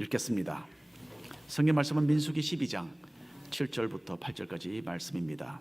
읽겠습니다. 성경 말씀은 민수기 12장 7절부터 8절까지 말씀입니다.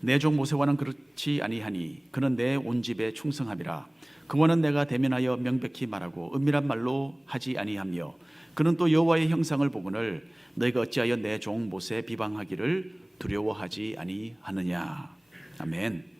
내종 모세와는 그렇지 아니하니 그는 내 온 집에 충성함이라 그와는 내가 대면하여 명백히 말하고 은밀한 말로 하지 아니하며 그는 또 여호와의 형상을 보거늘 너희가 어찌하여 내 종 모세 비방하기를 두려워하지 아니하느냐 아멘.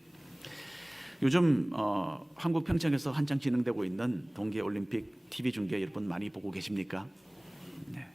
요즘 어, 한국 평창에서 한창 진행되고 있는 동계 올림픽 TV 중계 여러분 많이 보고 계십니까? 네.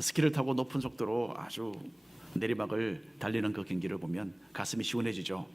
스키를 타고 높은 속도로 아주 내리막을 달리는 그 경기를 보면 가슴이 시원해지죠.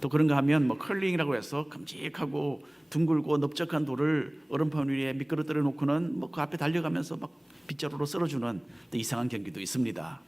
또 그런가 하면 뭐 컬링이라고 해서 큼직하고 둥글고 넓적한 돌을 얼음판 위에 미끄러뜨려 놓고는 뭐 그 앞에 달려가면서 막 빗자루로 쓸어주는 또 이상한 경기도 있습니다.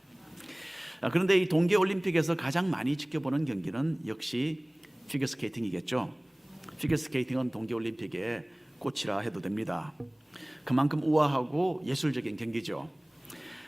아, 그런데 이 동계 올림픽에서 가장 많이 지켜보는 경기는 역시 피겨 스케이팅이겠죠. 피겨 스케이팅은 동계 올림픽의 꽃이라 해도 됩니다. 그만큼 우아하고 예술적인 경기죠.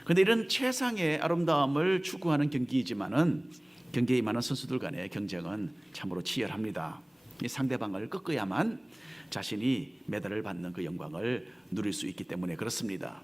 그런데 이런 최상의 아름다움을 추구하는 경기이지만은 경기에 임하는 선수들 간의 경쟁은 참으로 치열합니다. 이 상대방을 꺾어야만 자신이 메달을 받는 그 영광을 누릴 수 있기 때문에 그렇습니다.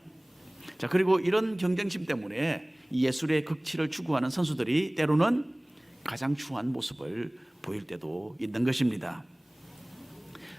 자 그리고 이런 경쟁심 때문에 이 예술의 극치를 추구하는 선수들이 때로는 가장 추한 모습을 보일 때도 있는 것입니다.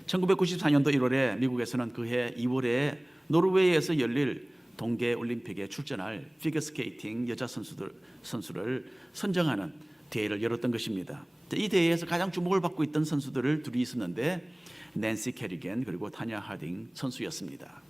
1994년도 1월에 미국에서는 그해 2월에 노르웨이에서 열릴 동계 올림픽에 출전할 피겨 스케이팅 여자 선수들 선수를 선정하는 대회를 열었던 것입니다. 이 대회에서 가장 주목을 받고 있던 선수들을 둘이 있었는데 낸시 캐리겐 그리고 타냐 하딩 선수였습니다.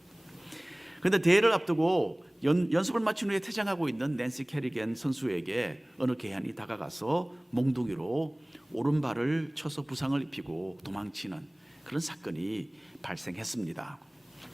그런데 대회를 앞두고 연, 연습을 마친 후에 퇴장하고 있는 낸시 캐리겐 선수에게 어느 개한이 다가가서 몽둥이로 오른발을 쳐서 부상을 입히고 도망치는 그런 사건이 발생했습니다.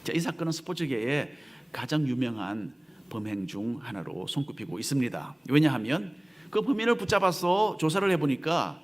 자, 이 사건은 스포츠계에 가장 유명한 범행 중 하나로 손꼽히고 있습니다. 왜냐하면 그 범인을 붙잡아서 조사를 해보니까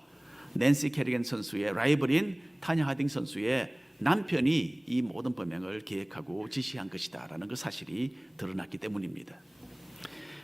낸시 캐리겐 선수의 라이벌인 타냐 하딩 선수의 남편이 이 모든 범행을 계획하고 지시한 것이다라는 그 사실이 드러났기 때문입니다.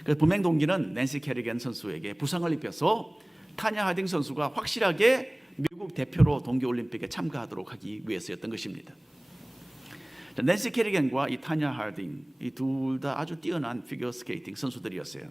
그 범행 동기는 낸시 캐리겐 선수에게 부상을 입혀서 타냐 하딩 선수가 확실하게 미국 대표로 동계 올림픽에 참가하도록 하기 위해서였던 것입니다. 낸시 캐리겐과 이 타냐 하딩 이 둘 다 아주 뛰어난 피겨 스케이팅 선수들이었어요.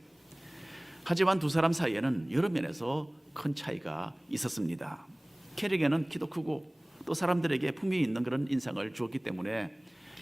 하지만 두 사람 사이에는 여러 면에서 큰 차이가 있었습니다. 캐리겐은 키도 크고 또 사람들에게 품위 있는 그런 인상을 주었기 때문에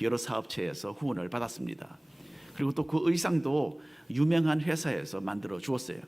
여러 사업체에서 후원을 받았습니다. 그리고 또 그 의상도 유명한 회사에서 만들어 주었어요.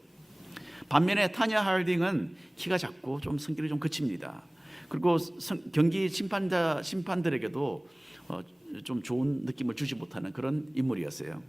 반면에 타냐 하딩은 키가 작고 좀 성격이 좀 거칩니다. 그리고 성- 경기 심판자 심판들에게도 어, 좀 좋은 느낌을 주지 못하는 그런 인물이었어요.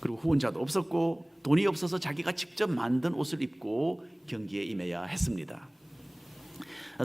그리고 후원자도 없었고 돈이 없어서 자기가 직접 만든 옷을 입고 경기에 임해야 했습니다.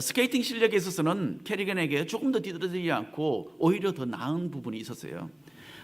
스케이팅 실력에 있어서는 캐리건에게 조금 더 뒤떨어지지 않고 오히려 더 나은 부분이 있었어요.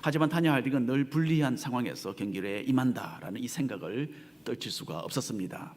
하지만 타냐 하딩은 늘 불리한 상황에서 경기에 임한다라는 이 생각을 떨칠 수가 없었습니다.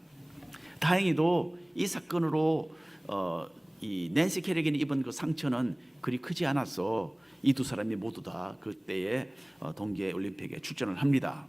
다행히도 이 사건으로 어, 이 낸시 캐리건이 입은 그 상처는 그리 크지 않아서 이 두 사람이 모두 다 그때의 어, 동계 올림픽에 출전을 합니다.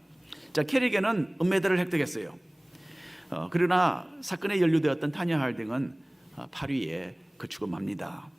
자 캐리건은 은메달을 획득했어요. 어, 그러나 사건에 연루되었던 타냐 할딩은 8위에 그치고 맙니다.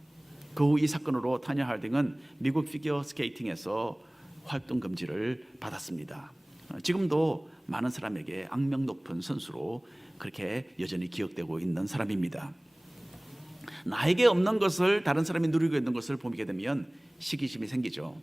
그 후 이 사건으로 타냐 할딩은 미국 피겨 스케이팅에서 활동 금지를 받았습니다. 어, 지금도 많은 사람에게 악명 높은 선수로 그렇게 여전히 기억되고 있는 사람입니다. 나에게 없는 것을 다른 사람이 누리고 있는 것을 보게 되면 시기심이 생기죠.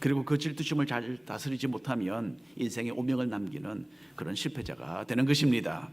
그리고 그 질투심을 잘 다스리지 못하면 인생에 오명을 남기는 그런 실패자가 되는 것입니다.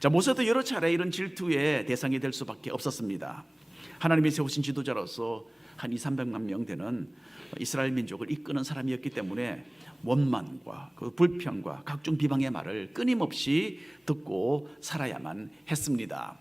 자, 모세도 여러 차례 이런 질투의 대상이 될 수밖에 없었습니다. 하나님이 세우신 지도자로서 한 2, 300만 명 되는 이스라엘 민족을 이끄는 사람이었기 때문에 원만과 그 불평과 각종 비방의 말을 끊임없이 듣고 살아야만 했습니다.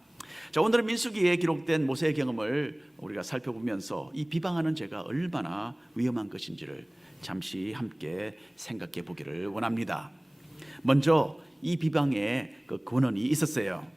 자, 오늘은 민수기에 기록된 모세의 경험을 우리가 살펴보면서 이 비방하는 죄가 얼마나 위험한 것인지를 잠시 함께 생각해 보기를 원합니다. 먼저 이 비방에 그 근원이 있었어요.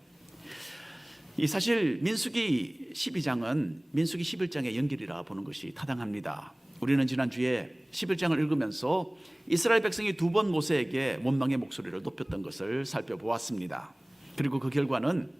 이 사실 민수기 12장은 민수기 11장의 연결이라 보는 것이 타당합니다. 우리는 지난주에 11장을 읽으면서 이스라엘 백성이 두 번 모세에게 원망의 목소리를 높였던 것을 살펴보았습니다. 그리고 그 결과는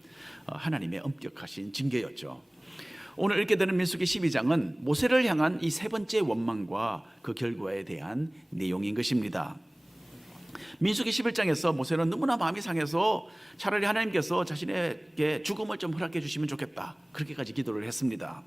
어, 하나님의 엄격하신 징계였죠. 오늘 읽게 되는 민수기 12장은 모세를 향한 이 세 번째 원망과 그 결과에 대한 내용인 것입니다. 민수기 11장에서 모세는 너무나 마음이 상해서 차라리 하나님께서 자신에게 죽음을 좀 허락해 주시면 좋겠다. 그렇게까지 기도를 했습니다.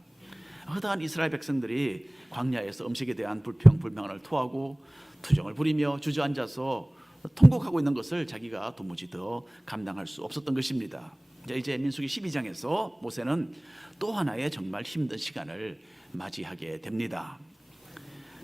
허다한 이스라엘 백성들이 광야에서 음식에 대한 불평 불만을 토하고 투정을 부리며 주저앉아서 통곡하고 있는 것을 자기가 도무지 더 감당할 수 없었던 것입니다. 자, 이제 민수기 12장에서 모세는 또 하나의 정말 힘든 시간을 맞이하게 됩니다.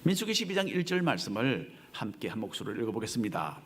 민수기 12장 1절 말씀을 함께 한 목소리로 읽어보겠습니다.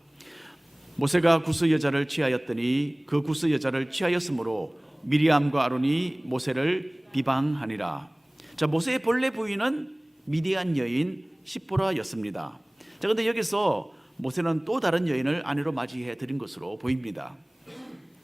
모세가 구스 여자를 취하였더니 그 구스 여자를 취하였으므로 미리암과 아론이 모세를 비방하니라. 자 모세의 본래 부인은 미디안 여인 시보라였습니다. 자 근데 여기서 모세는 또 다른 여인을 아내로 맞이해 드린 것으로 보입니다.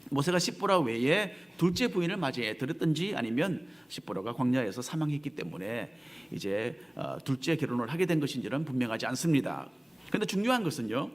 모세가 시보라 외에 둘째 부인을 맞이해 드렸든지 아니면 시보라가 광야에서 사망했기 때문에 이제 어, 둘째 결혼을 하게 된 것인지는 분명하지 않습니다. 그런데 중요한 것은요.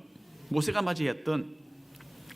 모세가 맞이했던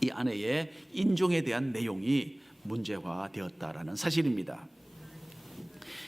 이 아내의 인종에 대한 내용이 문제화 되었다라는 사실입니다.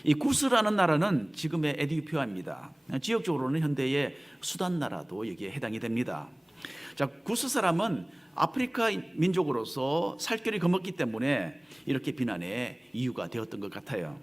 이 구스라는 나라는 지금의 에디오피아입니다. 지역적으로는 현대의 수단 나라도 여기에 해당이 됩니다. 자, 구스 사람은 아프리카 민족으로서 살결이 검었기 때문에 이렇게 비난의 이유가 되었던 것 같아요.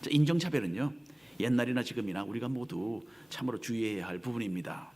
자, 인종차별은요, 옛날이나 지금이나 우리가 모두 참으로 주의해야 할 부분입니다.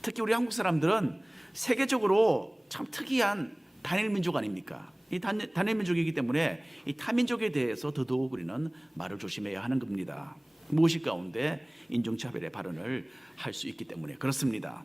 특히 우리 한국 사람들은 세계적으로 참 특이한 단일 민족 아닙니까? 이 단, 단일 민족이기 때문에 이 타민족에 대해서 더더욱 우리는 말을 조심해야 하는 겁니다. 무엇이 가운데 인종차별의 발언을 할 수 있기 때문에 그렇습니다.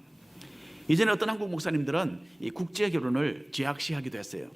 이제는 어떤 한국 목사님들은 이 국제 결혼을 제약시하기도 했어요.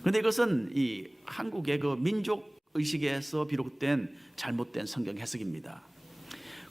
그런데 이것은 이 한국의 그 민족 의식에서 비롯된 잘못된 성경 해석입니다.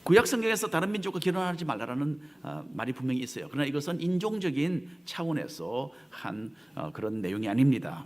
구약 성경에서 다른 민족과 결혼하지 말라라는 어, 말이 분명히 있어요. 그러나 이것은 인종적인 차원에서 한 어, 그런 내용이 아닙니다.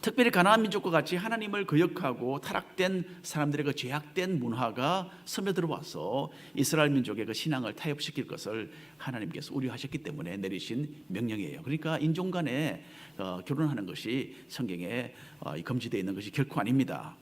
특별히 가나안 민족과 같이 하나님을 거역하고 타락된 사람들의 그 죄악된 문화가 스며들어와서 이스라엘 민족의 그 신앙을 타협시킬 것을 하나님께서 우려하셨기 때문에 내리신 명령이에요. 그러니까 인종 간에 어, 결혼하는 것이 성경에 어, 금지되어 있는 것이 결코 아닙니다.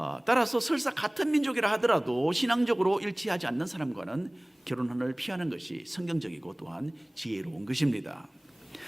어, 따라서 설사 같은 민족이라 하더라도 신앙적으로 일치하지 않는 사람과는 결혼을 피하는 것이 성경적이고 또한 지혜로운 것입니다.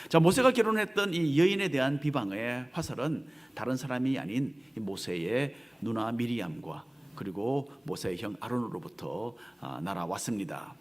자 모세가 결혼했던 이 여인에 대한 비방의 화살은 다른 사람이 아닌 이 모세의 누나 미리암과 그리고 모세의 형 아론으로부터 아, 날아왔습니다.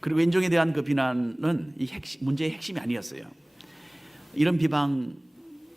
그리고 인종에 대한 그 비난은 이 핵심, 문제의 핵심이 아니었어요. 이런 비방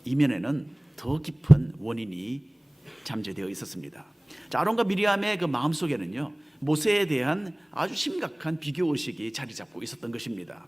이면에는 더 깊은 원인이 잠재되어 있었습니다. 자, 아론과 미리암의 그 마음 속에는요 모세에 대한 아주 심각한 비교 의식이 자리 잡고 있었던 것입니다.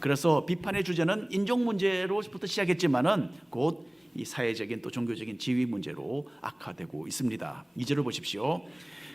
그래서 비판의 주제는 인종 문제로부터 시작했지만은 곧 이 사회적인 또 종교적인 지위 문제로 악화되고 있습니다. 이절을 보십시오.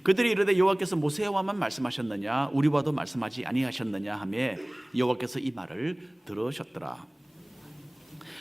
그들이 이르되 여호와께서 모세와만 말씀하셨느냐 우리와도 말씀하지 아니하셨느냐 하며 여호와께서 이 말을 들으셨더라.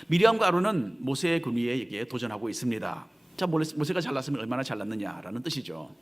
미리암과 아론은 모세의 군위에게 도전하고 있습니다. 자 모세가 잘났으면 얼마나 잘났느냐라는 뜻이죠.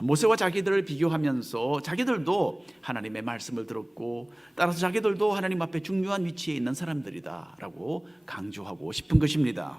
모세와 자기들을 비교하면서 자기들도 하나님의 말씀을 들었고 따라서 자기들도 하나님 앞에 중요한 위치에 있는 사람들이다라고 강조하고 싶은 것입니다.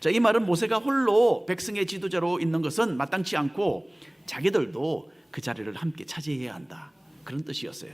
자, 이 말은 모세가 홀로 백성의 지도자로 있는 것은 마땅치 않고 자기들도 그 자리를 함께 차지해야 한다. 그런 뜻이었어요.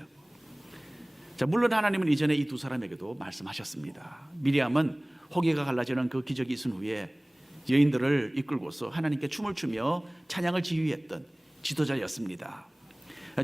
자, 물론 하나님은 이전에 이 두 사람에게도 말씀하셨습니다. 미리암은 호계가 갈라지는 그 기적이 있은 후에 여인들을 이끌고서 하나님께 춤을 추며 찬양을 지휘했던 지도자였습니다.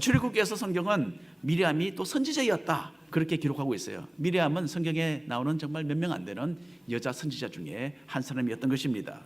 출애굽기에서 성경은 미리암이 또 선지자였다 그렇게 기록하고 있어요. 미리암은 성경에 나오는 정말 몇 명 안 되는 여자 선지자 중에 한 사람이었던 것입니다.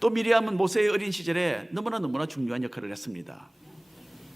또 미리암은 모세의 어린 시절에 너무나 너무나 중요한 역할을 했습니다.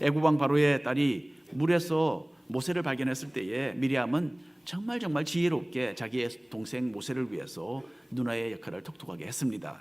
애굽 왕 바로의 딸이 물에서 모세를 발견했을 때에 미리암은 정말 정말 지혜롭게 자기의 동생 모세를 위해서 누나의 역할을 톡톡하게 했습니다.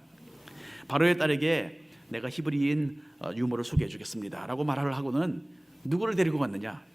바로의 딸에게 내가 히브리인 어, 유모를 소개해 주겠습니다라고 말을 하고는 누구를 데리고 갔느냐?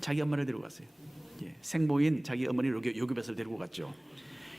자기 엄마를 데리고 갔어요. 예, 생모인 자기 어머니 요괴벳을 데리고 갔죠.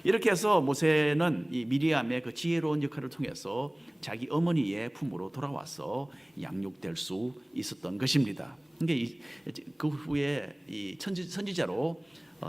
이렇게 해서 모세는 이 미리암의 그 지혜로운 역할을 통해서 자기 어머니의 품으로 돌아와서 양육될 수 있었던 것입니다. 그러니까 그 후에 이 선지, 선지자로 어,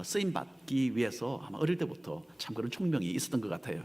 쓰임 받기 위해서 아마 어릴 때부터 참 그런 총명이 있었던 것 같아요.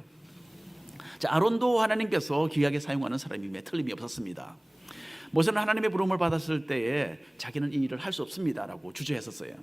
자, 아론도 하나님께서 귀하게 사용하는 사람임에 틀림이 없었습니다. 모세는 하나님의 부름을 받았을 때에 자기는 이 일을 할 수 없습니다라고 주저했었어요.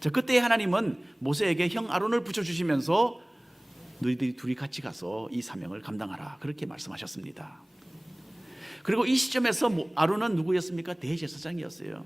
자, 그때 하나님은 모세에게 형 아론을 붙여 주시면서 너희들이 둘이 같이 가서 이 사명을 감당하라 그렇게 말씀하셨습니다. 그리고 이 시점에서 모- 아론은 누구였습니까? 대제사장이었어요.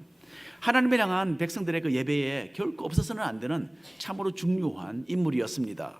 하나님을 향한 백성들의 그 예배에 결코 없어서는 안 되는 참으로 중요한 인물이었습니다.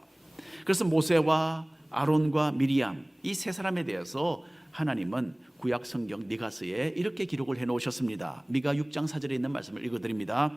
그래서 모세와 아론과 미리암 이 세 사람에 대해서 하나님은 구약 성경 미가서에 이렇게 기록을 해 놓으셨습니다. 미가 6장 4절에 있는 말씀을 읽어 드립니다.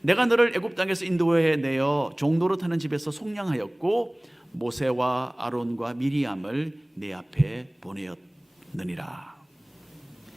내가 너를 애굽 땅에서 인도해 내어 종로로 타는 집에서 속량하였고 모세와 아론과 미리암을 내 앞에 보내었느니라.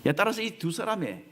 예, 따라서 이 두 사람의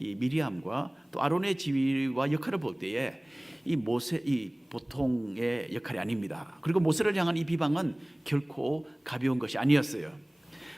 이 미리암과 또 아론의 지위와 역할을 볼 때에 이 모세 이 보통의 역할이 아닙니다. 그리고 모세를 향한 이 비방은 결코 가벼운 것이 아니었어요.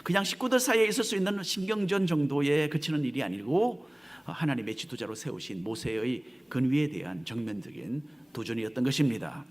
그냥 식구들 사이에 있을 수 있는 신경전 정도에 그치는 일이 아니고 하나님의 지도자로 세우신 모세의 근위에 대한 정면적인 도전이었던 것입니다.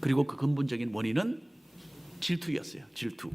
그리고 그 근본적인 원인은 질투였어요. 질투.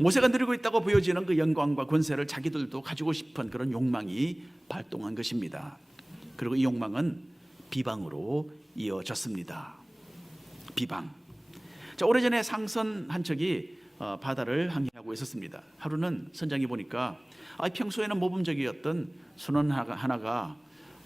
모세가 누리고 있다고 보여지는 그 영광과 권세를 자기들도 가지고 싶은 그런 욕망이 발동한 것입니다. 그리고 이 욕망은 비방으로 이어졌습니다. 비방. 자, 오래전에 상선 한 척이 어, 바다를 항해하고 있었습니다. 하루는 선장이 보니까 아, 평소에는 모범적이었던 선원 하나가,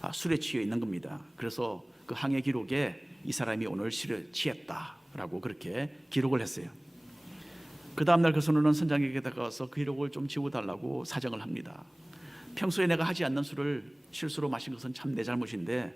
아, 술에 취해 있는 겁니다. 그래서 그 항해 기록에 이 사람이 오늘 술에 취했다라고 그렇게 기록을 했어요. 그 다음날 그 선원은 선장에게 다가와서 그 기록을 좀 지워달라고 사정을 합니다. 평소에 내가 하지 않는 술을 실수로 마신 것은 참 내 잘못인데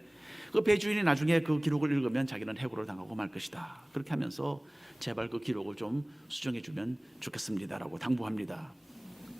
그 배주인이 나중에 그 기록을 읽으면 자기는 해고를 당하고 말 것이다. 그렇게 하면서 제발 그 기록을 좀 수정해 주면 좋겠습니다라고 당부합니다.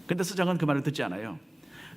근데 서장은 그 말을 듣지 않아요.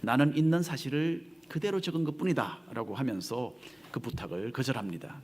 나는 있는 사실을 그대로 적은 것 뿐이다라고 하면서 그 부탁을 거절합니다.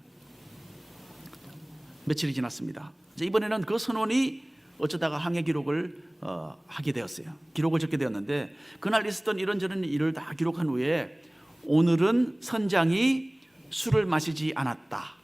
며칠이 지났습니다. 이번에는 그 선원이 어쩌다가 항해 기록을 어, 하게 되었어요. 기록을 적게 되었는데 그날 있었던 이런저런 일을 다 기록한 후에 오늘은 선장이 술을 마시지 않았다.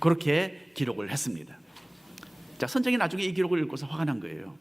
그렇게 기록을 했습니다. 자, 선장이 나중에 이 기록을 읽고서 화가 난 거예요.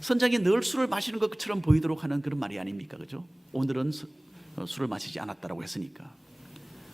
선장이 늘 술을 마시는 것처럼 보이도록 하는 그런 말이 아닙니까? 그죠? 오늘은 수- 어, 술을 마시지 않았다라고 했으니까.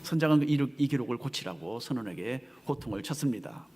선장은 이, 이 기록을 고치라고 선원에게 호통을 쳤습니다.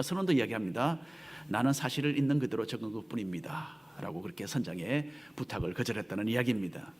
선원도 이야기합니다. 나는 사실을 있는 그대로 적은 것 뿐입니다. 라고 그렇게 선장의 부탁을 거절했다는 이야기입니다.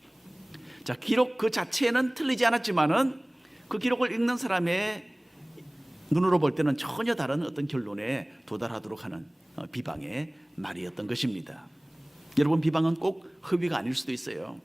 자, 기록 그 자체는 틀리지 않았지만은 그 기록을 읽는 사람의 눈으로 볼 때는 전혀 다른 어떤 결론에 도달하도록 하는 어, 비방의 말이었던 것입니다. 여러분 비방은 꼭 허위가 아닐 수도 있어요.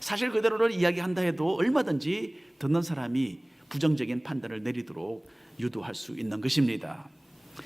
사실 그대로를 이야기한다 해도 얼마든지 듣는 사람이 부정적인 판단을 내리도록 유도할 수 있는 것입니다.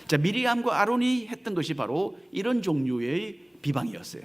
자, 미리암과 아론이 했던 것이 바로 이런 종류의 비방이었어요.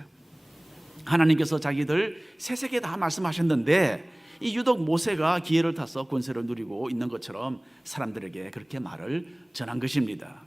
하나님께서 자기들 세세계 다 말씀하셨는데 이 유독 모세가 기회를 타서 권세를 누리고 있는 것처럼 사람들에게 그렇게 말을 전한 것입니다.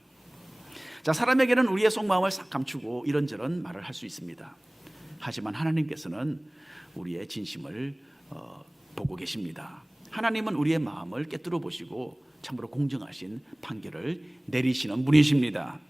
자, 사람에게는 우리의 속마음을 싹 감추고 이런저런 말을 할 수 있습니다. 하지만 하나님께서는 우리의 진심을 어, 보고 계십니다. 하나님은 우리의 마음을 깨뜨려 보시고 참으로 공정하신 판결을 내리시는 분이십니다.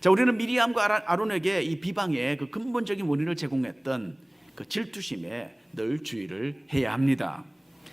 자, 우리는 미리암과 아론에게 이 비방의 그 근본적인 원인을 제공했던 그 질투심에 늘 주의를 해야 합니다.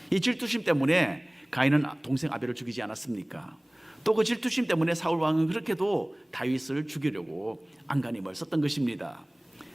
이 질투심 때문에 가인은 동생 아벨을 죽이지 않았습니까? 또 그 질투심 때문에 사울 왕은 그렇게도 다윗을 죽이려고 안간힘을 썼던 것입니다.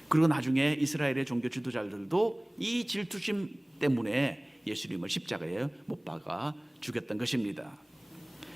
그리고 나중에 이스라엘의 종교 지도자들도 이 질투심 때문에 예수님을 십자가에 못 박아 죽였던 것입니다.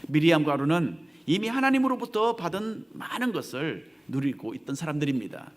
미리암과 아론은 이미 하나님으로부터 받은 많은 것을 누리고 있던 사람들입니다.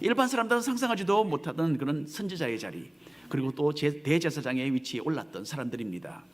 일반 사람들은 상상하지도 못하던 그런 선지자의 자리 그리고 또 제- 대제사장의 위치에 올랐던 사람들입니다.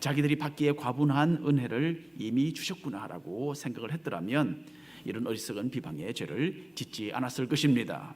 자기들이 받기에 과분한 은혜를 이미 주셨구나라고 생각을 했더라면 이런 어리석은 비방의 죄를 짓지 않았을 것입니다.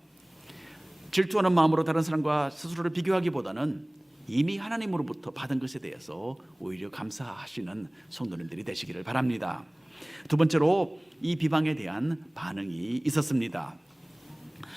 질투하는 마음으로 다른 사람과 스스로를 비교하기보다는 이미 하나님으로부터 받은 것에 대해서 오히려 감사하시는 성도님들이 되시기를 바랍니다. 두 번째로 이 비방에 대한 반응이 있었습니다.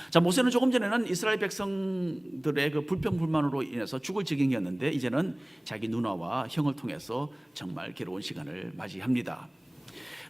자 모세는 조금 전에는 이스라엘 백성들의 그 불평 불만으로 인해서 죽을 지경이었는데 이제는 자기 누나와 형을 통해서 정말 괴로운 시간을 맞이합니다.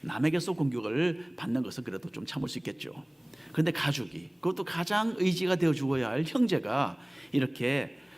남에게서 공격을 받는 것은 그래도 좀 참을 수 있겠죠. 그런데 가족이 그것도 가장 의지가 되어 주어야 할 형제가 이렇게 아,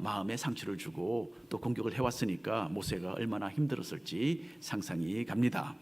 마음에 상처를 주고 또 공격을 해왔으니까 모세가 얼마나 힘들었을지 상상이 갑니다.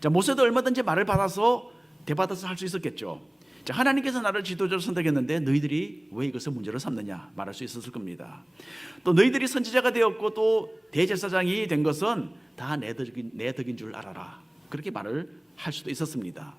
자 모세도 얼마든지 말을 받아서 대받아서 할 수 있었겠죠. 자 하나님께서 나를 지도자로 선택했는데 너희들이 왜 이것을 문제로 삼느냐 말할 수 있었을 겁니다. 또 너희들이 선지자가 되었고 또 대제사장이 된 것은 다 내 덕인, 내 덕인 줄 알아라. 그렇게 말을 할 수도 있었습니다.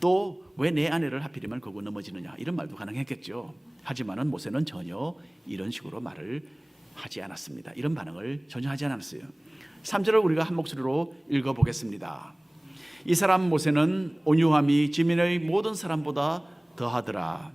또 왜 내 아내를 하필이면 거고 넘어지느냐 이런 말도 가능했겠죠. 하지만은 모세는 전혀 이런 식으로 말을 하지 않았습니다. 이런 반응을 전혀 하지 않았어요. 3절을 우리가 한 목소리로 읽어 보겠습니다. 이 사람 모세는 온유함이 지민의 모든 사람보다 더하더라.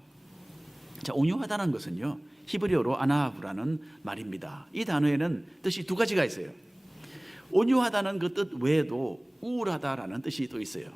자, 온유하다는 것은요. 히브리어로 아나브라는 말입니다. 이 단어에는 뜻이 두 가지가 있어요. 온유하다는 그 뜻 외에도 우울하다라는 뜻이 또 있어요.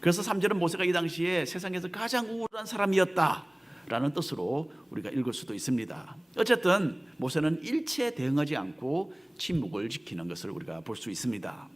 그래서 3절은 모세가 이 당시에 세상에서 가장 우울한 사람이었다 라는 뜻으로 우리가 읽을 수도 있습니다. 어쨌든 모세는 일체에 대응하지 않고 침묵을 지키는 것을 우리가 볼 수 있습니다.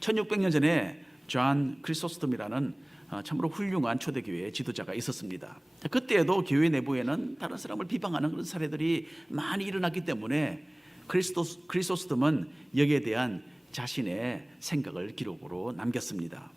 1600년 전에 존 크리소스톰이라는 어, 참으로 훌륭한 초대교회 지도자가 있었습니다. 그때에도 교회 내부에는 다른 사람을 비방하는 그런 사례들이 많이 일어났기 때문에 크리스토스, 크리소스톰은 여기에 대한 자신의 생각을 기록으로 남겼습니다.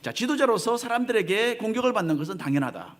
자, 지도자로서 사람들에게 공격을 받는 것은 당연하다.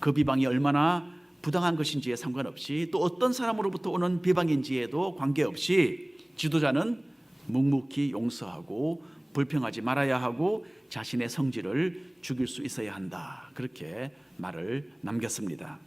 그 비방이 얼마나 부당한 것인지에 상관없이 또 어떤 사람으로부터 오는 비방인지에도 관계없이 지도자는 묵묵히 용서하고 불평하지 말아야 하고 자신의 성질을 죽일 수 있어야 한다. 그렇게 말을 남겼습니다.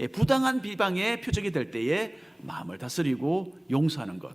예, 부당한 비방의 표적이 될 때에 마음을 다스리고 용서하는 것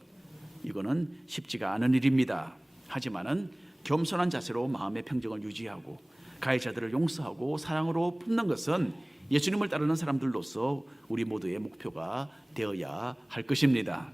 이거는 쉽지가 않은 일입니다. 하지만은 겸손한 자세로 마음의 평정을 유지하고 가해자들을 용서하고 사랑으로 품는 것은 예수님을 따르는 사람들로서 우리 모두의 목표가 되어야 할 것입니다.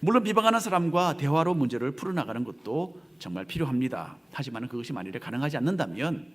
물론 비방하는 사람과 대화로 문제를 풀어나가는 것도 정말 필요합니다. 하지만 그것이 만일에 가능하지 않는다면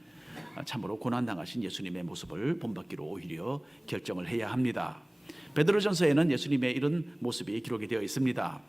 참으로 고난 당하신 예수님의 모습을 본받기로 오히려 결정을 해야 합니다. 베드로전서에는 예수님의 이런 모습이 기록이 되어 있습니다.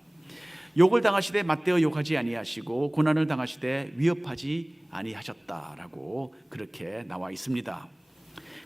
욕을 당하시되 맞대어 욕하지 아니하시고 고난을 당하시되 위협하지 아니하셨다라고 그렇게 나와 있습니다.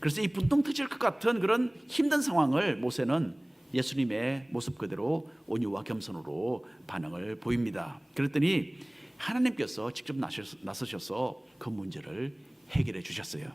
그래서 이 분통 터질 것 같은 그런 힘든 상황을 모세는 예수님의 모습 그대로 온유와 겸손으로 반응을 보입니다. 그랬더니 하나님께서 직접 나서셔서 그 문제를 해결해 주셨어요.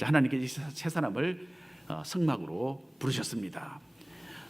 하나님께서 세 사람을 어, 성막으로 부르셨습니다.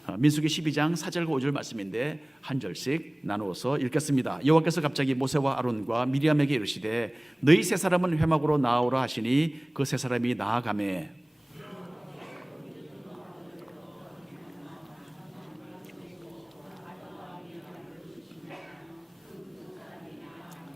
어, 민수기 12장 4절과 5절 말씀인데 한 절씩 나누어서 읽겠습니다. 여호와께서 갑자기 모세와 아론과 미리암에게 이르시되 너희 세 사람은 회막으로 나오라 하시니 그 세 사람이 나아가매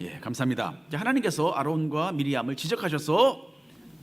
예, 감사합니다. 하나님께서 아론과 미리암을 지적하셔서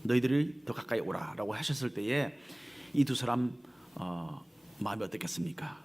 너희들이 더 가까이 오라라고 하셨을 때에 이 두 사람 어, 마음이 어떻겠습니까?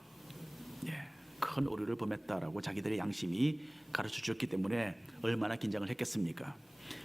예, 큰 오류를 범했다라고 자기들의 양심이 가르쳐 주었기 때문에 얼마나 긴장을 했겠습니까?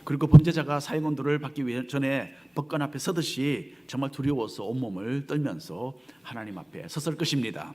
그리고 범죄자가 사형언도를 받기 전에 법관 앞에 서듯이 정말 두려워서 온몸을 떨면서 하나님 앞에 섰을 것입니다.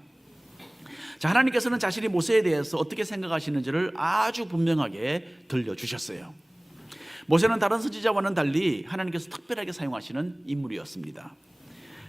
자, 하나님께서는 자신이 모세에 대해서 어떻게 생각하시는지를 아주 분명하게 들려주셨어요. 모세는 다른 선지자와는 달리 하나님께서 특별하게 사용하시는 인물이었습니다.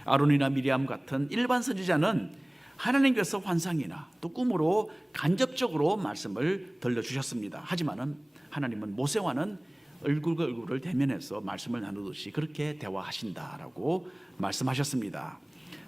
아론이나 미리암 같은 일반 선지자는 하나님께서 환상이나 또 꿈으로 간접적으로 말씀을 들려주셨습니다. 하지만은 하나님은 모세와는 얼굴과 얼굴을 대면해서 말씀을 나누듯이 그렇게 대화하신다라고 말씀하셨습니다.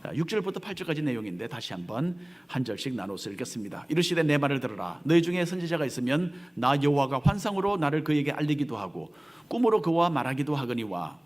6절부터 8절까지 내용인데 다시 한번 한 절씩 나눠서 읽겠습니다. 이르시되 내 말을 들으라. 너희 중에 선지자가 있으면 나 여호와가 환상으로 나를 그에게 알리기도 하고 꿈으로 그와 말하기도 하거니와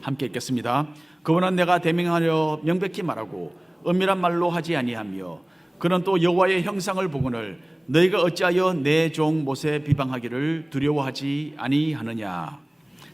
함께 읽겠습니다. 그분은 내가 대명하려 명백히 말하고 은밀한 말로 하지 아니하며 그는 또 여호와의 형상을 보거늘 너희가 어찌하여 내 종 모세 비방하기를 두려워하지 아니하느냐.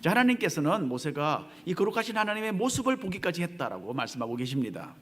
자, 하나님께서는 모세가 이 거룩하신 하나님의 모습을 보기까지 했다라고 말씀하고 계십니다.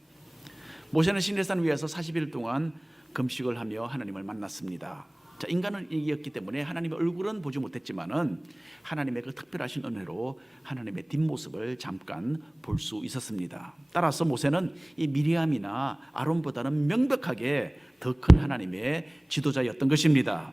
모세는 시내산 위에서 40일 동안 금식을 하며 하나님을 만났습니다. 자, 인간은 이었기 때문에 하나님의 얼굴은 보지 못했지만은 하나님의 그 특별하신 은혜로 하나님의 뒷모습을 잠깐 볼 수 있었습니다. 따라서 모세는 이 미리암이나 아론보다는 명백하게 더 큰 하나님의 지도자였던 것입니다.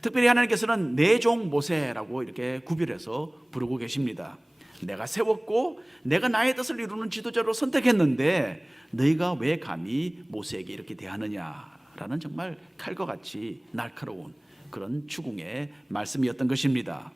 특별히 하나님께서는 내종 모세라고 이렇게 구별해서 부르고 계십니다. 내가 세웠고 내가 나의 뜻을 이루는 지도자로 선택했는데 너희가 왜 감히 모세에게 이렇게 대하느냐 라는 정말 칼과 같이 날카로운 그런 추궁의 말씀이었던 것입니다.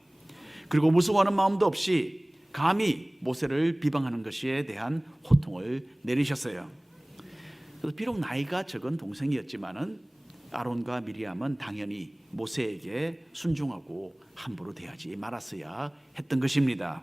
그리고 무서워하는 마음도 없이 감히 모세를 비방하는 것에 대한 호통을 내리셨어요. 그래서 비록 나이가 적은 동생이었지만은 아론과 미리암은 당연히 모세에게 순종하고 함부로 대하지 말았어야 했던 것입니다.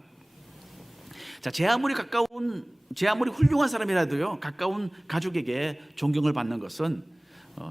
자, 제 아무리 가까운, 제 아무리 훌륭한 사람이라도요, 가까운 가족에게 존경을 받는 것은 어,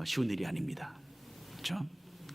쉬운 일이 아닙니다. 그렇죠?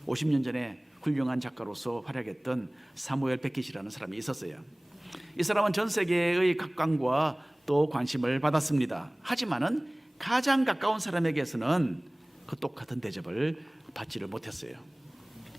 50년 전에 훌륭한 작가로서 활약했던 사무엘 베킷이라는 사람이 있었어요. 이 사람은 전 세계의 각광과 또 관심을 받았습니다. 하지만은 가장 가까운 사람에게서는 그 똑같은 대접을 받지를 못했어요.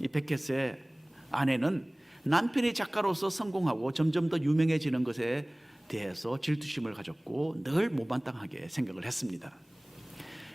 이 베켓의 아내는 남편이 작가로서 성공하고 점점 더 유명해지는 것에 대해서 질투심을 가졌고 늘 못마땅하게 생각을 했습니다.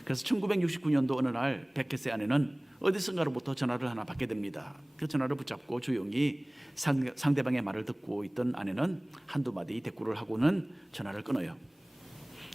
그래서 1969년도 어느 날 베켓의 아내는 어디선가로부터 전화를 하나 받게 됩니다. 그 전화를 붙잡고 조용히 상, 상대방의 말을 듣고 있던 아내는 한두 마디 대꾸를 하고는 전화를 끊어요.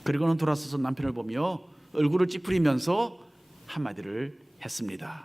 그리고는 돌아서서 남편을 보며 얼굴을 찌푸리면서 한마디를 했습니다.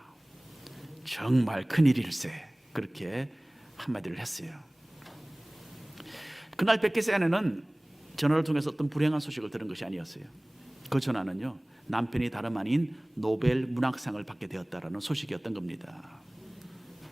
정말 큰일일세. 그렇게 한마디를 했어요. 그날 베켓의 아내는 전화를 통해서 어떤 불행한 소식을 들은 것이 아니었어요. 그 전화는요. 남편이 다름 아닌 노벨 문학상을 받게 되었다라는 소식이었던 겁니다.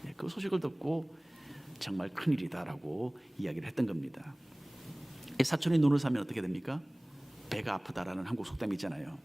예, 그 소식을 듣고 정말 큰일이다라고 이야기를 했던 겁니다. 이 사촌이 눈을 사면 어떻게 됩니까? 배가 아프다라는 한국 속담이 있잖아요.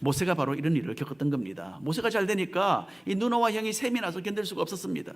모세가 바로 이런 일을 겪었던 겁니다. 모세가 잘 되니까 이 누나와 형이 셈이 나서 견딜 수가 없었습니다.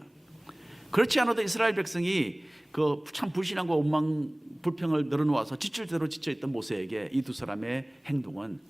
그렇지 않아도 이스라엘 백성이 그 참 불신앙과 원망 불평을 늘어놓아서 지칠 대로 지쳐 있던 모세에게 이 두 사람의 행동은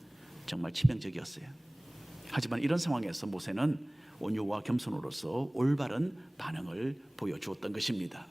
정말 치명적이었어요. 하지만 이런 상황에서 모세는 온유와 겸손으로서 올바른 반응을 보여주었던 것입니다.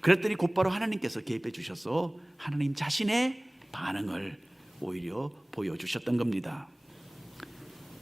그랬더니 곧바로 하나님께서 개입해 주셔서 하나님 자신의 반응을 오히려 보여주셨던 겁니다.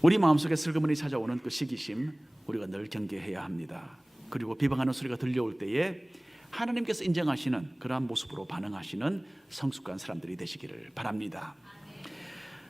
우리 마음속에 슬그머니 찾아오는 그 시기심 우리가 늘 경계해야 합니다. 그리고 비방하는 소리가 들려올 때에 하나님께서 인정하시는 그러한 모습으로 반응하시는 성숙한 사람들이 되시기를 바랍니다.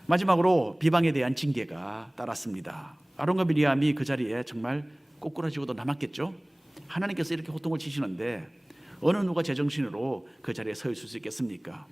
마지막으로 비방에 대한 징계가 따랐습니다. 아론과 미리암이 그 자리에 정말 꼬꾸라지고도 남았겠죠. 하나님께서 이렇게 호통을 치시는데 어느 누가 제정신으로 그 자리에 서 있을 수 있겠습니까?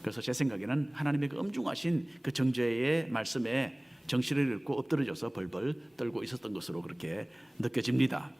그래서 제 생각에는 하나님의 그 엄중하신 그 정죄의 말씀에 정신을 잃고 엎드려져서 벌벌 떨고 있었던 것으로 그렇게 느껴집니다.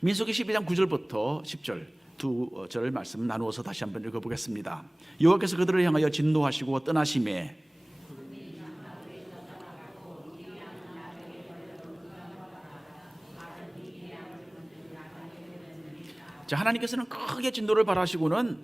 민수기 12장 9절부터 10절 두 절 말씀 나누어서 다시 한번 읽어보겠습니다. 여호와께서 그들을 향하여 진노하시고 떠나심에 하나님께서는 크게 진노를 발하시고는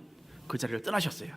그 자리를 떠나셨어요.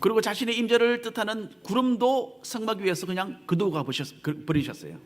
그리고 자신의 임재를 뜻하는 구름도 성막 위에서 그냥 그도가 버리셨어요.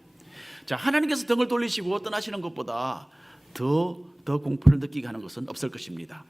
자 하나님께서 등을 돌리시고 떠나시는 것보다 더, 더 공포를 느끼게 하는 것은 없을 것입니다.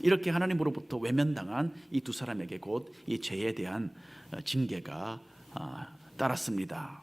이렇게 하나님으로부터 외면당한 이 두 사람에게 곧 이 죄에 대한 어, 징계가 아, 따랐습니다.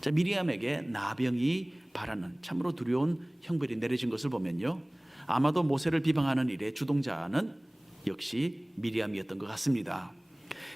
자, 미리암에게 나병이 바라는 참으로 두려운 형벌이 내려진 것을 보면요. 아마도 모세를 비방하는 일의 주동자는 역시 미리암이었던 것 같습니다.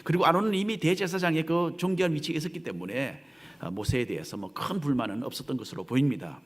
그리고 아론은 이미 대제사장의 그 존귀한 위치에 있었기 때문에 어, 모세에 대해서 뭐 큰 불만은 없었던 것으로 보입니다.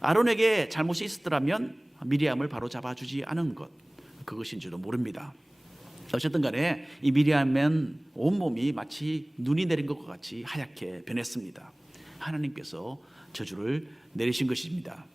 아론에게 잘못이 있었더라면 미리암을 바로 잡아주지 않은 것 그것인지도 모릅니다. 어쨌든 간에 이 미리암은 온몸이 마치 눈이 내린 것과 같이 하얗게 변했습니다. 하나님께서 저주를 내리신 것입니다.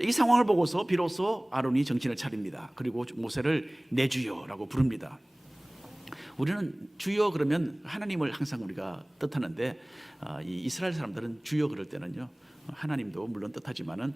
이 상황을 보고서 비로소 아론이 정신을 차립니다. 그리고 모세를 내 주여라고 부릅니다. 우리는 주여 그러면 하나님을 항상 우리가 뜻하는데 아, 이 이스라엘 사람들은 주여 그럴 때는요 하나님도 물론 뜻하지만은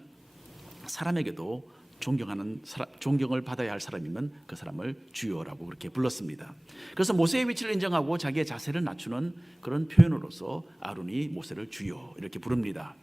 사람에게도 존경하는 사람, 존경을 받아야 할 사람이면 그 사람을 주여라고 그렇게 불렀습니다. 그래서 모세의 위치를 인정하고 자기의 자세를 낮추는 그런 표현으로서 아론이 모세를 주여 이렇게 부릅니다.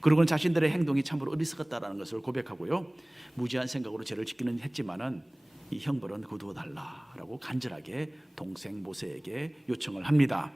그리고는 자신들의 행동이 참으로 어리석었다라는 것을 고백하고요. 무지한 생각으로 죄를 짓기는 했지만은 이 형벌은 거두어 달라라고 간절하게 동생 모세에게 요청을 합니다.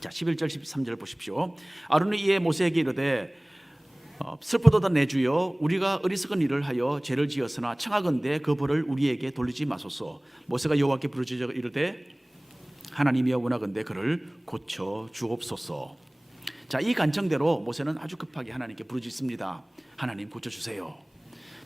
자, 11절 13절 보십시오. 아론이 이에 모세에게 이르되 어, 슬프도다 내 주여 우리가 어리석은 일을 하여 죄를 지었으나 청하건대 그 벌을 우리에게 돌리지 마소서. 모세가 여호와께 부르짖어 이르되 하나님이여 원하건대 그를 고쳐 주옵소서. 자 이 간청대로 모세는 아주 급하게 하나님께 부르짖습니다. 하나님 고쳐 주세요.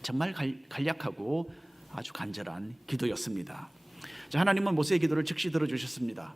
정말 간- 간략하고 아주 간절한 기도였습니다. 자 하나님은 모세의 기도를 즉시 들어주셨습니다.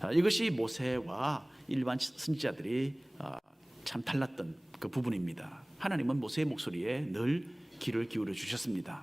아, 이것이 모세와 일반 선지자들이 아, 참 달랐던 그 부분입니다. 하나님은 모세의 목소리에 늘 귀를 기울여 주셨습니다.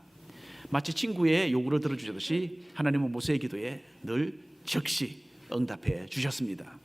마치 친구의 요구를 들어주듯이 하나님은 모세의 기도에 늘 즉시 응답해 주셨습니다.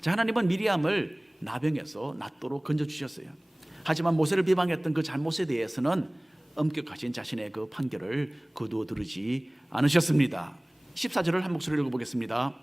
자, 하나님은 미리암을 나병에서 낫도록 건져 주셨어요. 하지만 모세를 비방했던 그 잘못에 대해서는 엄격하신 자신의 그 판결을 거두어 들으지 않으셨습니다. 14절을 한 목소리로 읽어보겠습니다.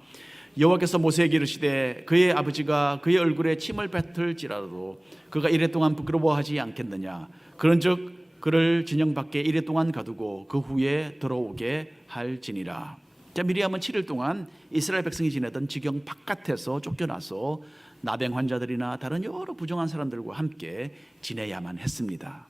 여호와께서 모세에게 이르시되 그의 아버지가 그의 얼굴에 침을 뱉을지라도 그가 이래 동안 부끄러워하지 않겠느냐 그런즉 그를 진영 밖에 이래 동안 가두고 그 후에 들어오게 할지니라 자 미리암은 7일 동안 이스라엘 백성이 지내던 지경 바깥에서 쫓겨나서 나병 환자들이나 다른 여러 부정한 사람들과 함께 지내야만 했습니다.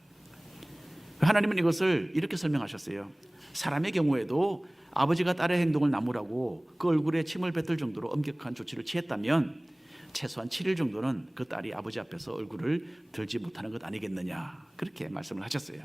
하나님은 이것을 이렇게 설명하셨어요. 사람의 경우에도 아버지가 딸의 행동을 나무라고 그 얼굴에 침을 뱉을 정도로 엄격한 조치를 취했다면 최소한 7일 정도는 그 딸이 아버지 앞에서 얼굴을 들지 못하는 것 아니겠느냐 그렇게 말씀을 하셨어요.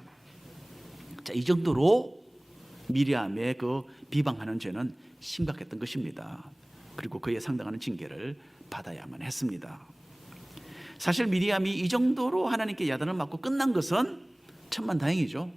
자, 이 정도로 미리암의 그 비방하는 죄는 심각했던 것입니다. 그리고 그에 상당한 징계를 받아야만 했습니다. 사실 미리암이 이 정도로 하나님께 야단을 맞고 끝난 것은 천만 다행이죠.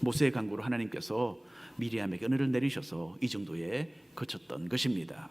모세의 강구로 하나님께서 미리암에게 은혜를 내리셔서 이 정도에 그쳤던 것입니다.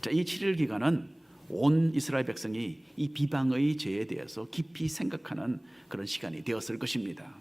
자, 이 7일 기간은 온 이스라엘 백성이 이 비방의 죄에 대해서 깊이 생각하는 그런 시간이 되었을 것입니다.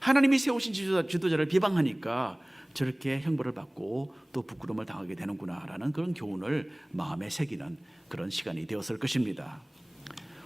하나님이 세우신 지도자, 지도자 를 비방하니까 저렇게 형벌을 받고 또 부끄러움을 당하게 되는구나라는 그런 교훈을 마음에 새기는 그런 시간이 되었을 것입니다.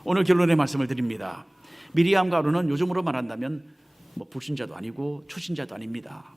오늘 결론의 말씀을 드립니다. 미리암과 아론은 요즘으로 말한다면 뭐 불신자도 아니고 초신자도 아닙니다.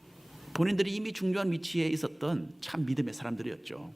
본인들이 이미 중요한 위치에 있었던 참 믿음의 사람들이었죠.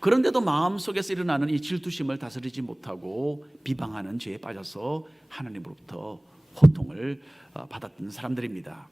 그런데도 마음속에서 일어나는 이 질투심을 다스리지 못하고 비방하는 죄에 빠져서 하나님으로부터 호통을 어, 받았던 사람들입니다.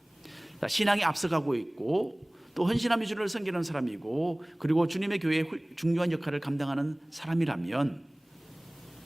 자, 신앙이 앞서가고 있고 또 헌신함 주를 섬기는 사람이고 그리고 주님의 교회의 훌- 중요한 역할을 감당하는 사람이라면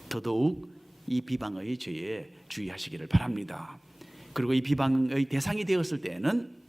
더더욱 이 비방의 죄에 주의하시기를 바랍니다. 그리고 이 비방의 대상이 되었을 때에는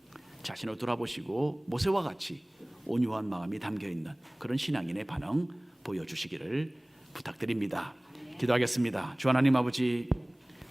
자신을 돌아보시고 모세와 같이 온유한 마음이 담겨 있는 그런 신앙인의 반응 보여주시기를 부탁드립니다. 기도하겠습니다. 주 하나님 아버지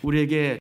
우리에게